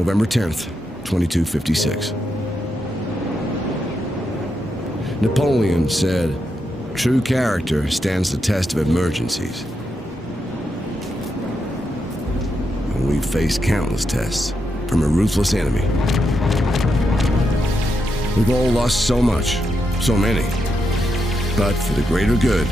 November 10th, 2256. Napoleon said, True character stands the test of emergencies. And we've faced countless tests from a ruthless enemy. We've all lost so much, so many. But for the greater good,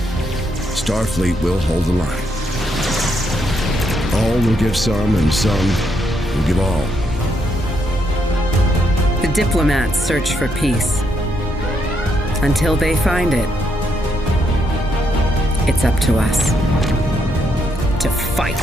Starfleet will hold the line. All will give some, and some will give all. The diplomats search for peace. Until they find it, it's up to us to fight.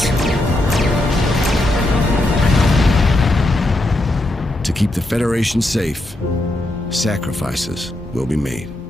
To keep the Federation safe, sacrifices will be made.